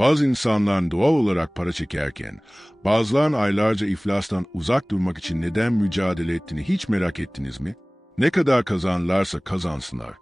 Bazı insanlar doğal olarak para çekerken, bazıların aylarca iflastan uzak durmak için neden mücadele ettiğini hiç merak ettiniz mi? Ne kadar kazanlarsa kazansınlar.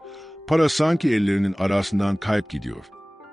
Para sanki ellerinin arasından kayıp gidiyor.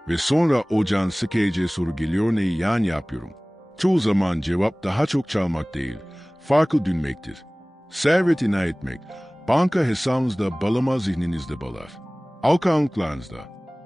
Ve sonra o can sıkıcı soru geliyor neyi yan yapıyorum. Çoğu zaman cevap daha çok çalmak değil, farklı dünmektir. Servet ina etmek, banka hesabınızda balama zihninizde balar. Alkanlıklarınızda,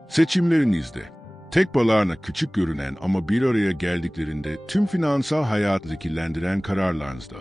seçimlerinizde, tek balarına küçük görünen ama bir araya geldiklerinde tüm finansal hayatı zekillendiren kararlarınızda.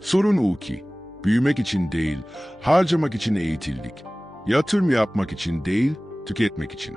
Sorun o ki, büyümek için değil, harcamak için eğitildik. Yatırım yapmak için değil, tüketmek için.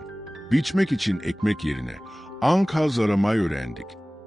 Biçmek için ekmek yerine ankaz aramayı öğrendik.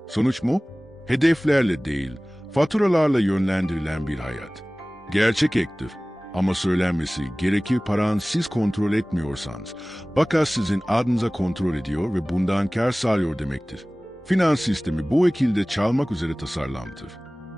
Sonuç mu? Hedeflerle değil, faturalarla yönlendirilen bir hayat. Gerçek ektir. Ama söylenmesi gerekir paran siz kontrol etmiyorsanız, baka sizin adınıza kontrol ediyor ve bundan kar sağlıyor demektir. Finans sistemi bu şekilde çalmak üzere tasarlanmıştır.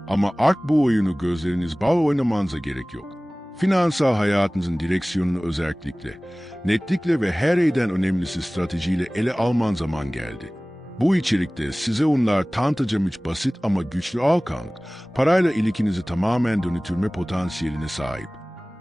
Ama art bu oyunu gözleriniz bağlı oynamanıza gerek yok. Finansal hayatınızın direksiyonunu özellikle, netlikle ve her şeyden önemlisi stratejiyle ele alman zaman geldi. Bu içerikte size onlar tanıtacağım basit ama güçlü alkanlık, parayla ilişkinizi tamamen dönütürme potansiyeline sahip.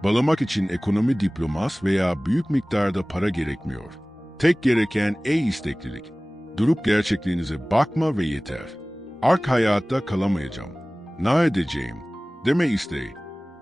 Balamak için ekonomi diplomas veya büyük miktarda para gerekmiyor. Tek gereken ey isteklilik. Durup gerçekliğinize bakma ve yeter. Ark hayatta kalamayacağım. Ne edeceğim? Deme isteği.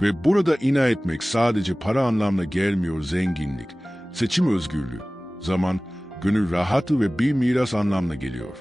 Ve burada ina etmek sadece para anlamına gelmiyor zenginlik, seçim özgürlüğü, zaman, gönül rahatı ve bir miras anlamına geliyor.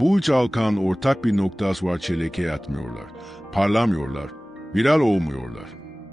Bu üç halkanın ortak bir noktası var çeleke atmıyorlar, parlamıyorlar, viral olmuyorlar.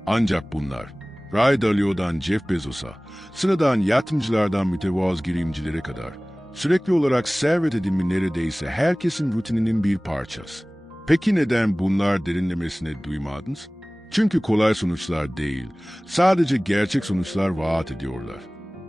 Ancak bunlar, Ray Dalio'dan Jeff Bezos'a, sıradan yatırımcılardan mütevazı girişimcilere kadar, sürekli olarak servet edinimi neredeyse herkesin rutininin bir parçası. Peki neden bunlar derinlemesine duymadınız? Çünkü kolay sonuçlar değil, sadece gerçek sonuçlar vaat ediyorlar.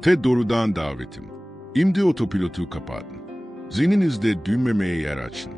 Ted doğrudan davetim. İmdi otopilotu kapatın. Zihninizde dünmemeye yer açın.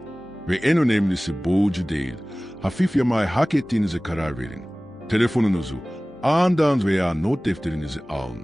Ve en önemlisi boğucu değil, hafif yamayı hak ettiğinize karar verin. Telefonunuzu, andan veya not defterinizi alın.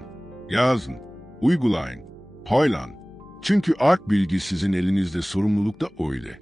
Yazın, uygulayın, paylan. Çünkü art bilgi sizin elinizde sorumluluk da öyle.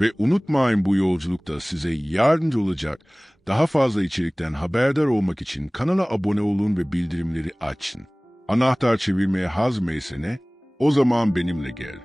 Ve unutmayın bu yolculukta size yardımcı olacak daha fazla içerikten haberdar olmak için kanala abone olun ve bildirimleri açın. Anahtar çevirmeye hazmeysene, o zaman benimle gel.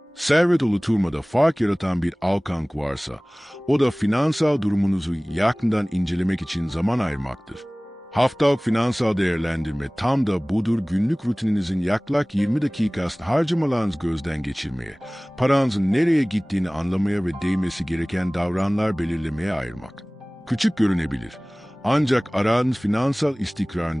Servet oluşturmada fark yaratan bir alkank varsa, o da finansal durumunuzu yakından incelemek için zaman ayırmaktır. Haftalık finansal değerlendirme tam da budur günlük rutininizin yaklaşık 20 dakikası harcamalarınızı gözden geçirmeye, paranızın nereye gittiğini anlamaya ve değmesi gereken davranlar belirlemeye ayırmak. Küçük görünebilir. Ancak aranız finansal istikrarın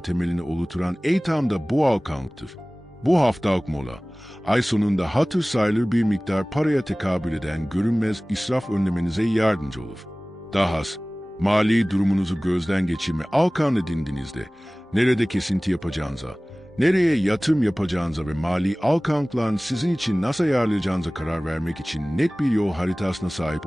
temelini oluşturan tam da bu alkanlıktır. Bu haftalık mola, ay sonunda hatır sayılır bir miktar paraya tekabül eden görünmez israf önlemenize yardımcı olur. Dahası, mali durumunuzu gözden geçirme alkan edindiğinizde, nerede kesinti yapacağınıza, nereye yatırım yapacağınıza ve mali alkanlıkların sizin için nasıl ayarlayacağınıza karar vermek için net bir yol haritasına sahip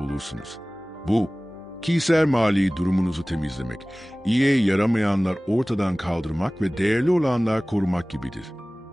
olursunuz. Bu, kişisel mali durumunuzu temizlemek, iyiye yaramayanlar ortadan kaldırmak ve değerli olanlar korumak gibidir.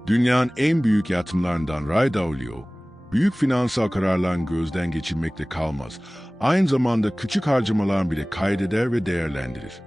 Dünyanın en büyük yatırımlarından Ray Dalio, büyük finansal kararların gözden geçirmekte kalmaz, aynı zamanda küçük harcamalar bile kaydeder ve değerlendirir.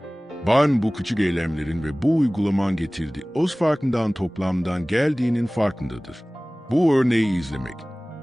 Barn bu küçük eylemlerin ve bu uygulaman getirdiği öz farkından toplamdan geldiğinin farkındadır. Bu örneği izlemek,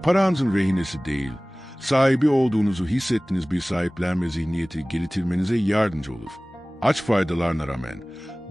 paranızın rehinesi değil, sahibi olduğunuzu hissettiğiniz bir sahiplenme zihniyeti geliştirmenize yardımcı olur. Aç faydalarına rağmen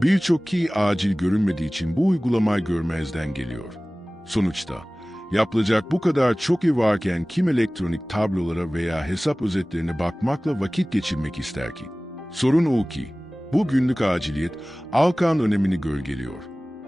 birçok ki acil görünmediği için bu uygulamayı görmezden geliyor. Sonuçta yapılacak bu kadar çok iyi varken kim elektronik tablolara veya hesap özetlerine bakmakla vakit geçirmek ister ki? Sorun o ki bu günlük aciliyet Alkan önemini gölgeliyor.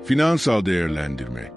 Finansal değerlendirme,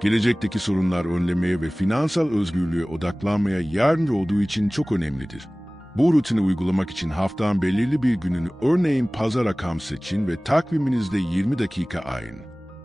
gelecekteki sorunlar önlemeye ve finansal özgürlüğe odaklanmaya yardımcı olduğu için çok önemlidir. Bu rutini uygulamak için haftanın belirli bir gününü örneğin pazar akam seçin ve takviminizde 20 dakika ayın.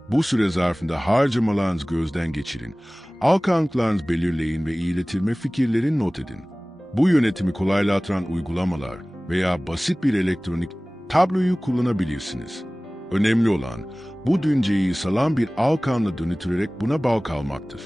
Bu süre zarfında harcamalarınızı gözden geçirin, alkanlıklarınızı belirleyin ve iyiletilme fikirlerini not edin. Bu yönetimi kolaylaştıran uygulamalar veya basit bir elektronik tabloyu kullanabilirsiniz. Önemli olan bu dünceyi salan bir alkanla dönütürerek buna bağ kalmaktır.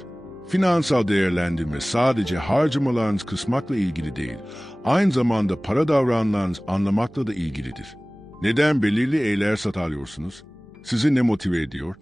Finansal değerlendirme sadece harcamalarınız kısmakla ilgili değil, aynı zamanda para davranlarınız anlamakla da ilgilidir. Neden belirli eyler satalıyorsunuz? Sizi ne motive ediyor?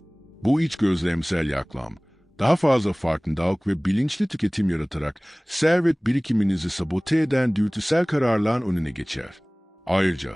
Bu iç gözlemsel yaklam, daha fazla farkındalık ve bilinçli tüketim yaratarak servet birikiminizi sabote eden dürtüsel kararların önüne geçer. Ayrıca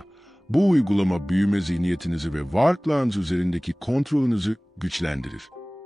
bu uygulama büyüme zihniyetinizi ve varlıklarınız üzerindeki kontrolünüzü güçlendirir.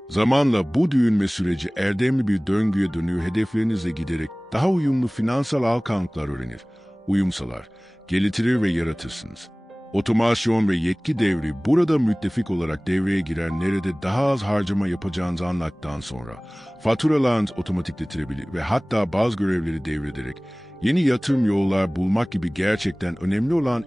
Zamanla bu düğünme süreci erdemli bir döngüye dönüyor hedeflerinizle giderek daha uyumlu finansal alkanlıklar öğrenir, uyum sağlar, geliştirir ve yaratırsınız. Otomasyon ve yetki devri burada müttefik olarak devreye girer nerede daha az harcama yapacağınızı anlattıktan sonra faturalarınız otomatikletebilir ve hatta bazı görevleri devrederek yeni yatırım yollar bulmak gibi gerçekten önemli olan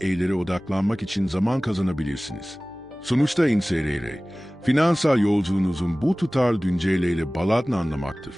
eylere odaklanmak için zaman kazanabilirsiniz. Sonuçta inserere, finansal yolculuğunuzun bu tutar dünceyle baladını anlamaktır.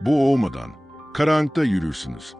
Bu olmadan karanlıkta yürürsünüz.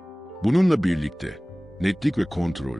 Bununla birlikte netlik ve kontrol,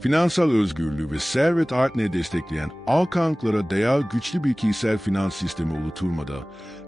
finansal özgürlüğü ve servet artını destekleyen alkanklara dayalı güçlü bir kişisel finans sistemi oluşturmada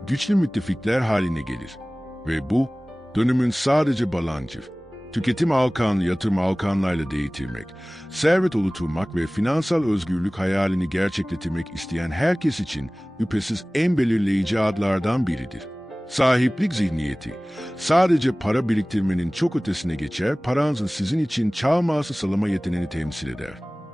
güçlü müttefikler haline gelir. Ve bu, dönümün sadece balancır. Tüketim alkanlı yatırım alkanlarla değitilmek, servet oluşturmak ve finansal özgürlük hayalini gerçekleştirmek isteyen herkes için üpesiz en belirleyici adlardan biridir. Sahiplik zihniyeti sadece para biriktirmenin çok ötesine geçer, paranızın sizin için çalması salama yeteneğini temsil eder.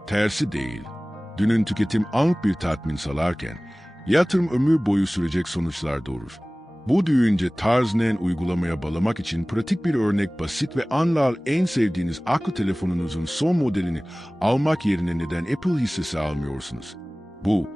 Tersi değil. Dünün tüketim anlık bir tatmin salarken, yatırım ömür boyu sürecek sonuçlar doğurur. Bu düğünce tarznen uygulamaya bağlamak için pratik bir örnek basit ve anlar en sevdiğiniz aklı telefonunuzun son modelini almak yerine neden Apple hissesi almıyorsunuz? Bu,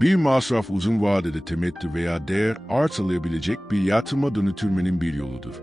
bir masraf uzun vadede temettü veya değer artsalayabilecek bir yatırıma dönütürmenin bir yoludur.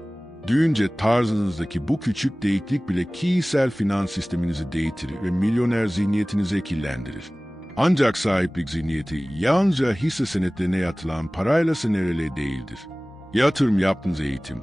Düğünce tarzınızdaki bu küçük değişiklik bile kişisel finans sisteminizi değiştirir ve milyoner zihniyetinizi kirlendirir. Ancak sahiplik zihniyeti yalnızca hisse senetlerine yatılan parayla sınırlı değildir. Yatırım yaptığınız eğitim,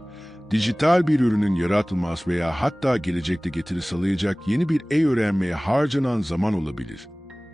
dijital bir ürünün yaratılması veya hatta gelecekte getiri sağlayacak yeni bir e-öğrenmeye harcanan zaman olabilir.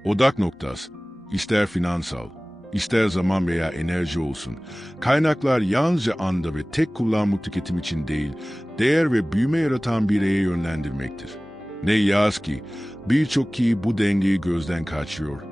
Odak noktası, ister finansal, ister zaman veya enerji olsun, kaynaklar yalnızca anda ve tek kullanımlık tüketim için değil, değer ve büyüme yaratan bir eye yönlendirmektir. Ne yaz ki birçok kişi bu dengeyi gözden kaçırıyor.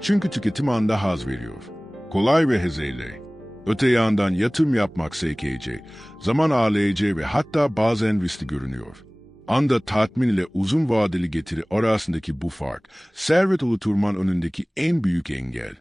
Çünkü tüketim anda haz veriyor. Kolay ve hezeyle. Öte yandan yatırım yapmak SKC, zaman ALC ve hatta bazen riskli görünüyor. Anda tatmin ile uzun vadeli getiri arasındaki bu fark, servet oluşturman önündeki en büyük engel.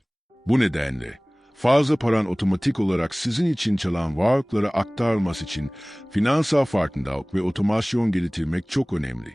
Bu nedenle, fazla paran otomatik olarak sizin için çalan varlıklara aktarılması için finansal farkındalık ve otomasyon geliştirmek çok önemli.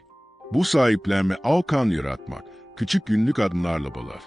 Bu sahiplenme alkan yaratmak, küçük günlük adımlarla balar.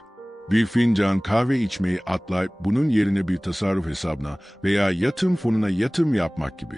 Bir fincan kahve içmeyi atlayıp bunun yerine bir tasarruf hesabına veya yatırım fonuna yatırım yapmak gibi.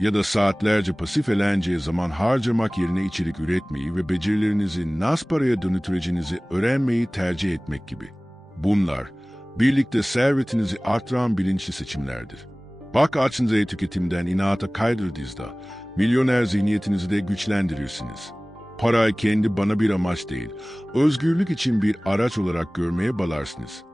Ya da saatlerce pasif eğlenceye zaman harcamak yerine içerik üretmeyi ve becerilerinizi nasıl paraya dönütüreceğinizi öğrenmeyi tercih etmek gibi. Bunlar, birlikte servetinizi artıran bilinçli seçimlerdir. Bak açınıza tüketimden inata kaydırdığınızda, milyoner zihniyetinizi de güçlendirirsiniz. Parayı kendi bana bir amaç değil, özgürlük için bir araç olarak görmeye balarsınız.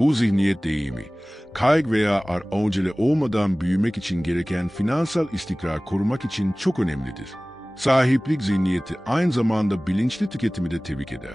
Bu zihniyet deyimi, kaygı veya aracele olmadan büyümek için gereken finansal istikrar korumak için çok önemlidir. Sahiplik zihniyeti aynı zamanda bilinçli tüketimi de tebrik eder.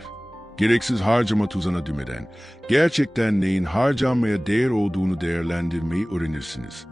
Gereksiz harcama tuzağına dümeden, gerçekten neyin harcanmaya değer olduğunu değerlendirmeyi öğrenirsiniz.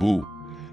Bu,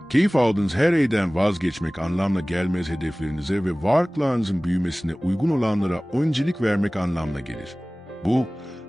keyif aldığınız her eyden vazgeçmek anlamına gelmez hedeflerinize ve varlıklarınızın büyümesine uygun olanlara öncelik vermek anlamına gelir. Bu,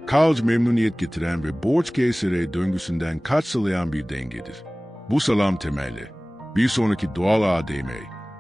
kalıcı memnuniyet getiren ve borç kesere döngüsünden kaçsalayan bir dengedir. Bu salam temelli, bir sonraki doğal ADM,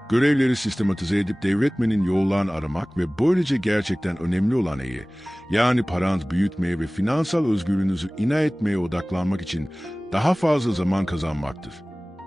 görevleri sistematize edip devretmenin yollarını aramak ve böylece gerçekten önemli olan eyi, yani paranız büyütmeye ve finansal özgürlüğünüzü ina etmeye odaklanmak için daha fazla zaman kazanmaktır.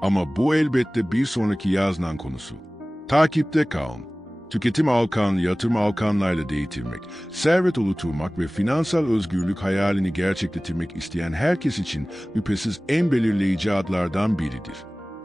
Ama bu elbette bir sonraki yaznan konusu. Takipte kalın. Tüketim alkan, yatırım alkanlarla değitilmek, servet oluşturmak ve finansal özgürlük hayalini gerçekleştirmek isteyen herkes için üpesiz en belirleyici adlardan biridir.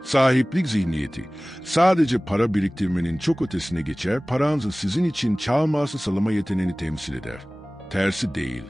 Sahiplik zihniyeti, sadece para biriktirmenin çok ötesine geçer, paranızı sizin için çalması salama yeteneğini temsil eder. Tersi değil.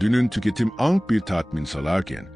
Dünün tüketim ank bir tatmin salarken,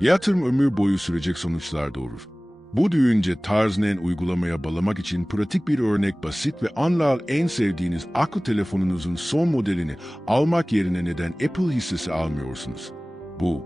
yatırım ömür boyu sürecek sonuçlar doğurur. Bu düğünce tarzını uygulamaya bağlamak için pratik bir örnek basit ve anla en sevdiğiniz akıllı telefonunuzun son modelini almak yerine neden Apple hissesi almıyorsunuz? Bu,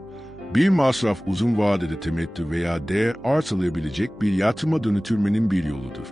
bir masraf uzun vadede temettü veya değer artılabilecek bir yatırıma dönütürmenin bir yoludur.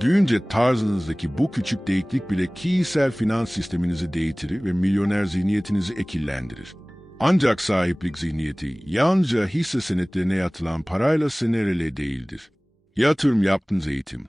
Düğünce tarzınızdaki bu küçük değişiklik bile kişisel finans sisteminizi değiştirir ve milyoner zihniyetinizi ekillendirir. Ancak sahiplik zihniyeti yalnızca hisse senetlerine yatılan parayla sınırlı değildir. Yatırım yaptığınız eğitim,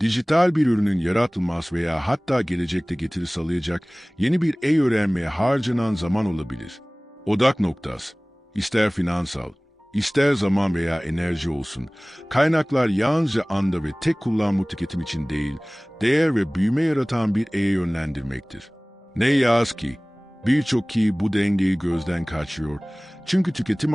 dijital bir ürünün yaratılması veya hatta gelecekte getiri sağlayacak yeni bir e-öğrenmeye harcanan zaman olabilir. Odak noktası, ister finansal, ister zaman veya enerji olsun, kaynaklar yalnızca anda ve tek kullanımlık tüketim için değil, değer ve büyüme yaratan bir e yönlendirmektir. Ne yaz ki, birçok kişi bu dengeyi gözden kaçırıyor çünkü tüketim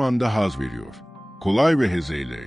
anda haz veriyor. Kolay ve hezeyle.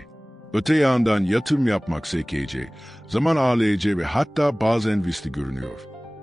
Öte yandan yatırım yapmak SKC, zaman ağlayıcı ve hatta bazen riskli görünüyor.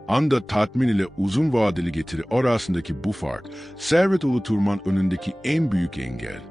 Anda tatmin ile uzun vadeli getiri arasındaki bu fark, servet oluşturman önündeki en büyük engel.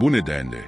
Bu nedenle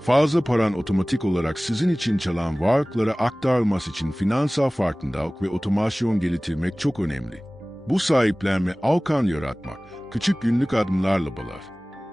fazla paran otomatik olarak sizin için çalan varlıklara aktarılması için finansal farkındalık ve otomasyon geliştirmek çok önemli. Bu sahiplenme alkan yaratmak, küçük günlük adımlarla balar.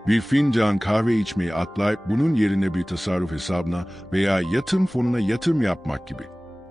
Bir fincan kahve içmeyi atlayıp bunun yerine bir tasarruf hesabına veya yatırım fonuna yatırım yapmak gibi.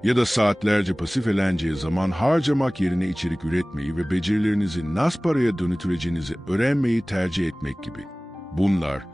Ya da saatlerce pasif eğlenceye zaman harcamak yerine içerik üretmeyi ve becerilerinizi nasıl paraya dönütüreceğinizi öğrenmeyi tercih etmek gibi. Bunlar,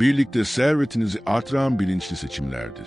birlikte servetinizi artıran bilinçli seçimlerdir.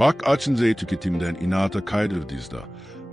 Bak açınca tüketimden inata kaydırdığınızda,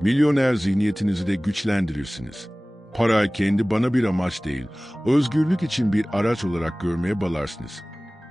milyoner zihniyetinizi de güçlendirirsiniz. Parayı kendi bana bir amaç değil, özgürlük için bir araç olarak görmeye balarsınız.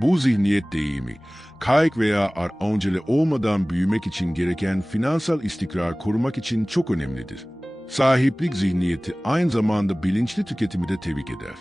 Bu zihniyet deyimi, kayık veya önceli olmadan büyümek için gereken finansal istikrar korumak için çok önemlidir. Sahiplik zihniyeti aynı zamanda bilinçli tüketimi de tebrik eder.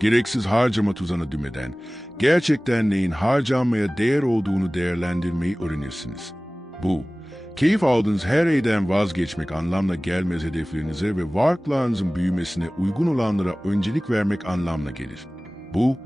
Gereksiz harcama tuzağına dümeden, gerçekten neyin harcanmaya değer olduğunu değerlendirmeyi öğrenirsiniz. Bu, keyif aldığınız her şeyden vazgeçmek anlamına gelmez hedeflerinize ve varlıklarınızın büyümesine uygun olanlara öncelik vermek anlamına gelir. Bu,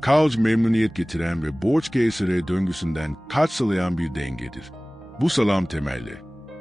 kalıcı memnuniyet getiren ve borç kesire döngüsünden kaçsalayan bir dengedir. Bu salam temelli,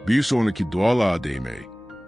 bir sonraki doğal ağa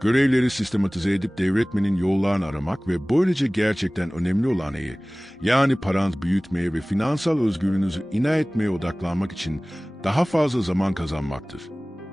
görevleri sistematize edip devretmenin yollarını aramak ve böylece gerçekten önemli olan neyi, yani paranızı büyütmeye ve finansal özgürlüğünüzü ina etmeye odaklanmak için daha fazla zaman kazanmaktır.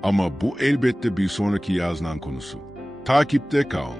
Ama bu elbette bir sonraki yazılan konusu. Takipte kalın.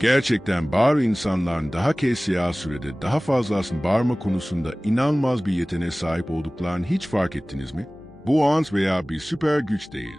Gerçekten bazı insanların daha kesiya sürede daha fazlasını bağırma konusunda inanılmaz bir yeteneğe sahip olduklarını hiç fark ettiniz mi? Bu ans veya bir süper güç değil.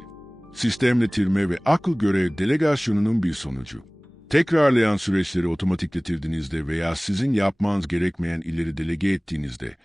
Sistemletirme ve akıl görev delegasyonunun bir sonucu. Tekrarlayan süreçleri otomatikletirdiğinizde veya sizin yapmanız gerekmeyen ileri delege ettiğinizde,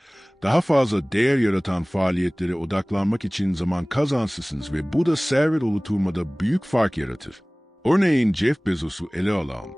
daha fazla değer yaratan faaliyetlere odaklanmak için zaman kazansızsınız ve bu da servet oluşturmada büyük fark yaratır. Örneğin Jeff Bezos'u ele alalım.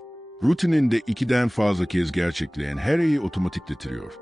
Rutininde ikiden fazla kez gerçekleyen her şeyi otomatikletiriyor.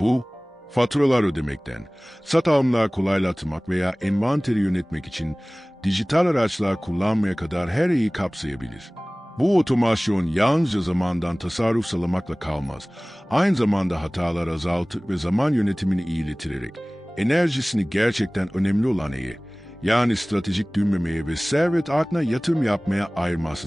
Bu, faturalar ödemekten, sat alımlar kolaylatmak veya envanteri yönetmek için dijital araçlar kullanmaya kadar her şeyi kapsayabilir. Bu otomasyon yalnızca zamandan tasarruf sağlamakla kalmaz. Aynı zamanda hatalar azaltır ve zaman yönetimini iyiletirerek enerjisini gerçekten önemli olan iyi, yani stratejik düşünmemeye ve servet artına yatırım yapmaya ayırması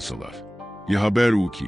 sağlar. Ya haber o ki,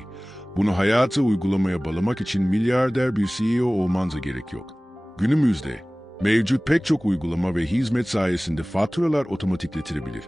bunu hayata uygulamaya bağlamak için milyarder bir CEO olmanıza gerek yok. Günümüzde mevcut pek çok uygulama ve hizmet sayesinde faturalar otomatikletilebilir,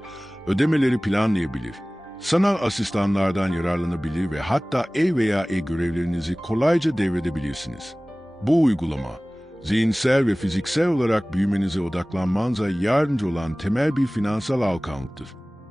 ödemeleri planlayabilir, sanal asistanlardan yararlanabilir ve hatta ev veya ev görevlerinizi kolayca devredebilirsiniz. Bu uygulama, zihinsel ve fiziksel olarak büyümenize odaklanmanıza yardımcı olan temel bir finansal alkanlıktır.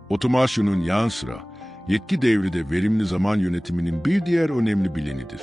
Otomasyonun yan sıra, yetki devri de verimli zaman yönetiminin bir diğer önemli bilenidir.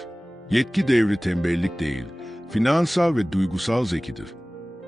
Yetki devri tembellik değil, finansal ve duygusal zekidir.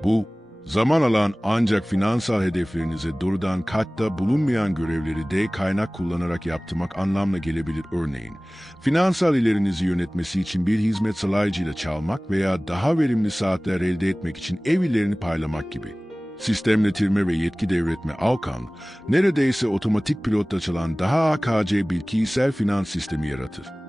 Bu, zaman alan ancak finansal hedeflerinize doğrudan katta bulunmayan görevleri de kaynak kullanarak yaptırmak anlamına gelebilir örneğin. Finansal ilerinizi yönetmesi için bir hizmet sağlayıcıyla çalmak veya daha verimli saatler elde etmek için ev ilerini paylamak gibi. Sistemletirme ve yetki devretme Alkan, neredeyse otomatik pilotta çalan daha AKC kişisel finans sistemi yaratır.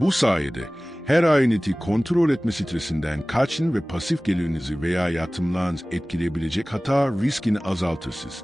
Bu sayede her ayneti kontrol etme stresinden kaçın ve pasif gelirinizi veya yatırımlarınızı etkileyebilecek hata riskini azaltırsınız.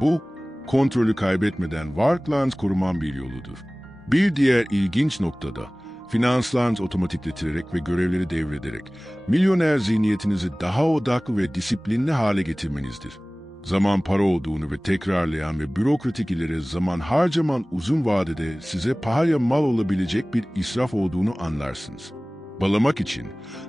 Bu, kontrolü kaybetmeden varlıklarınızı koruman bir yoludur. Bir diğer ilginç noktada, finanslarınızı otomatikleterek ve görevleri devrederek milyoner zihniyetinizi daha odaklı ve disiplinli hale getirmenizdir. Zaman para olduğunu ve tekrarlayan ve bürokratik ileri zaman harcaman uzun vadede size pahalıya mal olabilecek bir israf olduğunu anlarsınız. Balamak için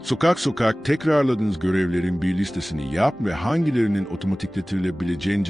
sokak sokak tekrarladığınız görevlerin bir listesini yap ve hangilerinin otomatikletilebileceğini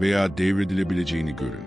veya devredilebileceğini görün.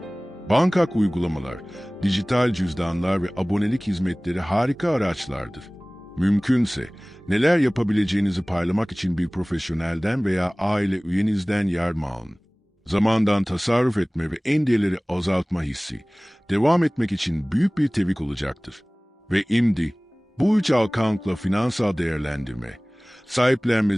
Bankak uygulamalar, dijital cüzdanlar ve abonelik hizmetleri harika araçlardır. Mümkünse neler yapabileceğinizi paylamak için bir profesyonelden veya aile üyenizden yardım alın. Zamandan tasarruf etme ve endeleri azaltma hissi, devam etmek için büyük bir tevik olacaktır. Ve imdi, bu üç alkanlıkla finansal değerlendirme, sahiplenme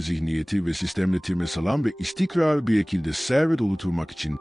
zihniyeti ve sistemletirme salam ve istikrar bir şekilde servet oluşturmak için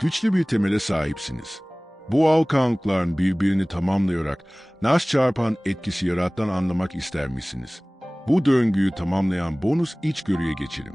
güçlü bir temele sahipsiniz. Bu alkanlıkların birbirini tamamlayarak naş çarpan etkisi yarattan anlamak ister misiniz? Bu döngüyü tamamlayan bonus içgörüye geçelim.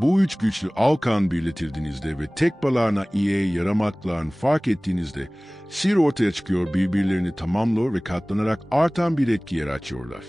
Bu üç güçlü alkan birletildiğinizde ve tek balarına iyi yaramaklarını fark ettiğinizde sir ortaya çıkıyor birbirlerini tamamlıyor ve katlanarak artan bir etki yaratıyorlar.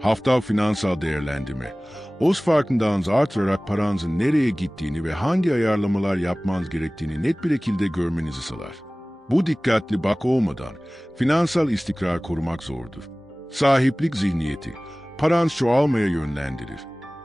Hafta finansal değerlendirme, OZ farkındalığınızı artırarak paranızın nereye gittiğini ve hangi ayarlamalar yapmanız gerektiğini net bir şekilde görmenizi sağlar. Bu dikkatli bak olmadan finansal istikrar korumak zordur. Sahiplik zihniyeti, paranız çoğalmaya yönlendirir.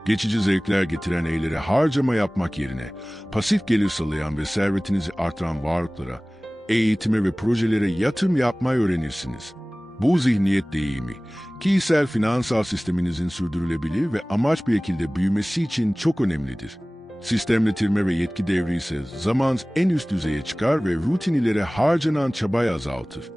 Geçici zevkler getiren eylere harcama yapmak yerine pasif gelir sağlayan ve servetinizi artıran varlıklara, eğitime ve projelere yatırım yapmayı öğrenirsiniz. Bu zihniyet deyimi, kişisel finansal sisteminizin sürdürülebilir ve amaç bir şekilde büyümesi için çok önemlidir. Sistemletirme ve yetki devri ise zaman en üst düzeye çıkar ve rutin ilere harcanan çabayı azaltır.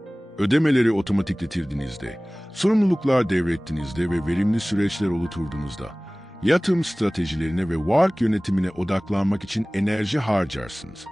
Ödemeleri otomatikletirdiğinizde, sorumluluklar devrettiğinizde ve verimli süreçler oluşturduğunuzda, yatırım stratejilerine ve varlık yönetimine odaklanmak için enerji harcarsınız.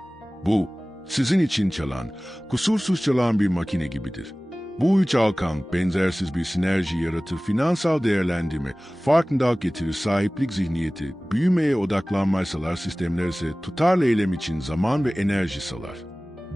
Bu, sizin için çalan, kusursuz çalan bir makine gibidir. Bu üç alkan benzersiz bir sinerji yaratır, finansal değerlendirme, farkındalık getirir, sahiplik zihniyeti, büyümeye odaklanmaysalar sistemler ise tutarlı eylem için zaman ve enerji salar.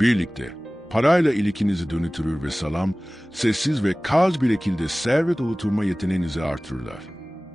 Birlikte, parayla ilikinizi dönütürür ve salam, sessiz ve kaz bir şekilde servet oluşturma yeteneğinizi artırırlar.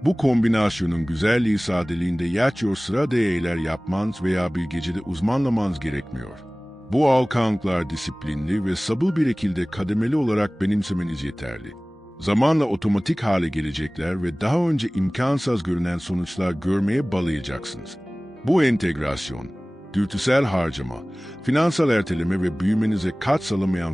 Bu kombinasyonun güzelliği sadeliğinde yatıyor sıra değerler yapmanız veya bir gecede uzmanlamanız gerekmiyor. Bu alkanlıklar disiplinli ve sabır bir şekilde kademeli olarak benimsemeniz yeterli. Zamanla otomatik hale gelecekler ve daha önce imkansız görünen sonuçlar görmeye bağlayacaksınız. Bu entegrasyon, dürtüsel harcama, finansal erteleme ve büyümenize kat salamayan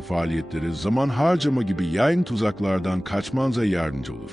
faaliyetlere zaman harcama gibi yayın tuzaklardan kaçmanıza yardımcı olur.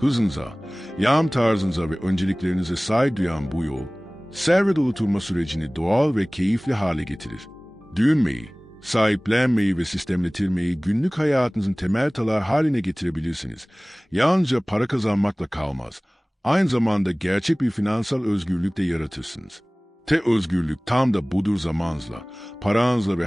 Hızınıza, yağım tarzınıza ve önceliklerinize say duyan bu yol, servet oluşturma sürecini doğal ve keyifli hale getirir. Düğünmeyi, sahiplenmeyi ve sistemletirmeyi günlük hayatınızın temel talar haline getirebilirsiniz. Yalnızca para kazanmakla kalmaz. Aynı zamanda gerçek bir finansal özgürlük de yaratırsınız. Te özgürlük tam da budur zamanınızla, paranızla ve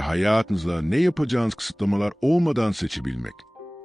hayatınızla ne yapacağınız kısıtlamalar olmadan seçebilmek.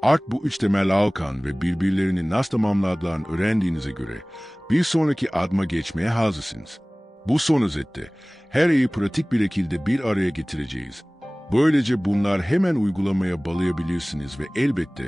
Art bu üç temel alkan ve birbirlerini nasıl tamamladıklarını öğrendiğinize göre bir sonraki adıma geçmeye hazırsınız. Bu son özette her iyi pratik bir şekilde bir araya getireceğiz. Böylece bunlar hemen uygulamaya bağlayabilirsiniz ve elbette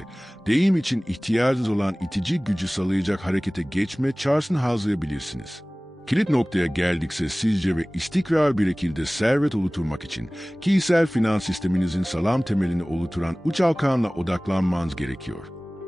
deyim için ihtiyacınız olan itici gücü sağlayacak harekete geçme çağrısını hazırlayabilirsiniz. Kilit noktaya geldikse sizce ve istikrar bir şekilde servet oluşturmak için kişisel finans sisteminizin salam temelini oluşturan uç alkanla odaklanmanız gerekiyor.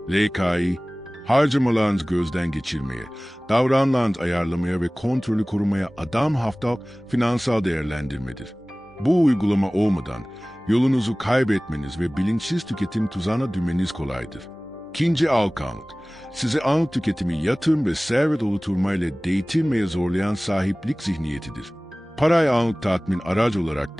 LKI, harcamalarınızı gözden geçirmeye, davranlarınızı ayarlamaya ve kontrolü korumaya adam haftalık finansal değerlendirmedir. Bu uygulama olmadan yolunuzu kaybetmeniz ve bilinçsiz tüketim tuzağına dümeniz kolaydır. İkinci alkanlık, sizi anlık tüketimi yatırım ve servet oluşturmayla değitilmeye zorlayan sahiplik zihniyetidir. Parayı anlık tatmin aracı olarak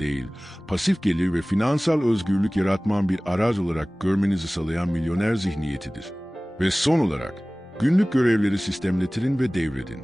değil, pasif gelir ve finansal özgürlük yaratman bir araç olarak görmenizi sağlayan milyoner zihniyetidir. Ve son olarak, günlük görevleri sistemletirin ve devredin.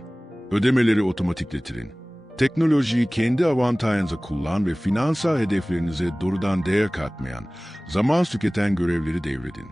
Ödemeleri otomatikletirin. Teknolojiyi kendi avantajınıza kullan ve finansal hedeflerinize doğrudan değer katmayan, zaman tüketen görevleri devredin.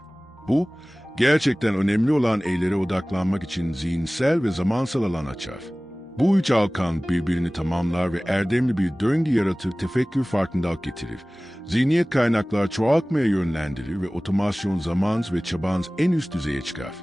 Bu, gerçekten önemli olan eylere odaklanmak için zihinsel ve zamansal alan açar. Bu üç alkan birbirini tamamlar ve erdemli bir döngü yaratır, tefekkür farkındalık getirir. Zihniyet kaynaklar çoğaltmaya yönlendirir ve otomasyon zamanınız ve çabanız en üst düzeye çıkar.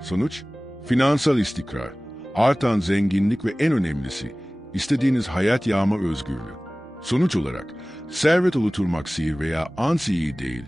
Sonuç, finansal istikrar, artan zenginlik ve en önemlisi, istediğiniz hayat yağma özgürlüğü. Sonuç olarak, servet oluşturmak sihir veya ansiyi değil,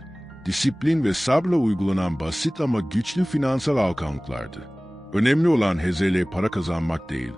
disiplin ve sabırla uygulanan basit ama güçlü finansal alkanlıklardır. Önemli olan hezele para kazanmak değil,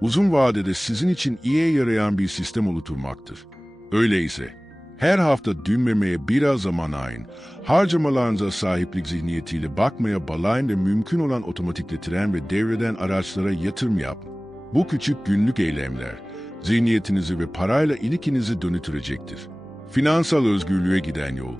uzun vadede sizin için iyiye yarayan bir sistem oluşturmaktır. Öyleyse, her hafta dünmemeye biraz zaman ayın, harcamalarınıza sahiplik zihniyetiyle bakmaya balayın ve mümkün olan otomatikletiren ve devreden araçlara yatırım yapın. Bu küçük günlük eylemler, zihniyetinizi ve parayla ilikinizi dönütürecektir. Finansal özgürlüğe giden yol,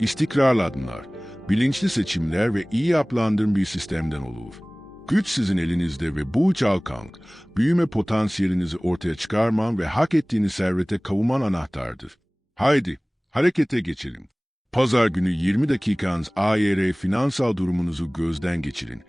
istikrarlı adımlar, bilinçli seçimler ve iyi yapılandırın bir sistemden olur. Güç sizin elinizde ve bu üç alkank, büyüme potansiyelinizi ortaya çıkarman ve hak ettiğiniz servete kavuşman anahtardır. Haydi, harekete geçelim. Pazar günü 20 dakikanız AYR finansal durumunuzu gözden geçirin.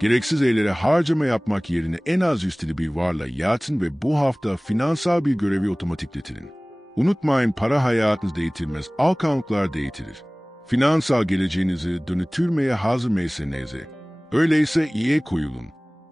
Gereksiz eylere harcama yapmak yerine en az üsteli bir varla yatın ve bu hafta finansal bir görevi otomatikletirin. Unutmayın para hayatınızı değiştirmez, alkanlıklar değiştirir. Finansal geleceğinizi dönütürmeye hazır meselenize. Öyleyse iyiye koyulun.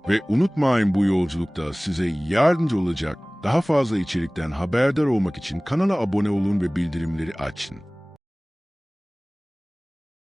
Ve unutmayın bu yolculukta size yardımcı olacak daha fazla içerikten haberdar olmak için kanala abone olun ve bildirimleri açın.